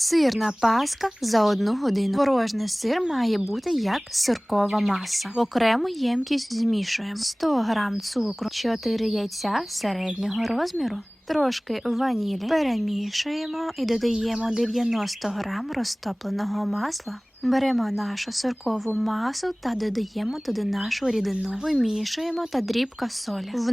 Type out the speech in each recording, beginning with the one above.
Сирна паска за одну годину. Порожний сир має бути як сиркова маса. В окрему ємкість змішуємо 100 г цукру, 4 яйця середнього розміру. Трошки ванілі перемішуємо і додаємо 90 г розтопленого масла. Беремо нашу сиркову масу та додаємо туди нашу рідину. Вимішуємо та дрібка солі. В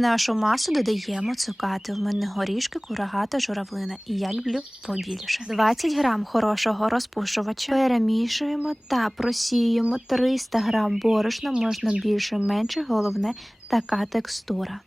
нашу масу додаємо цукати. В мене горішки, курага та журавлина. І я люблю побільше. 20 грам хорошого розпушувача. Перемішуємо та просіємо 300 грам борошна, можна більше, менше, головне така текстура.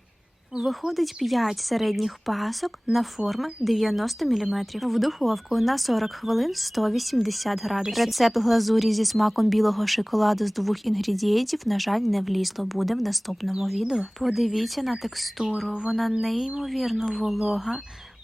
Виходить 5 середніх пасок на форми 90 мм. В духовку на 40 хвилин 180 градусів. Рецепт глазурі зі смаком білого шоколаду з двох інгредієнтів, на жаль, не влізло. Буде в наступному відео. Подивіться на текстуру. Вона неймовірно волога,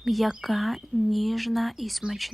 м'яка, ніжна і смачна.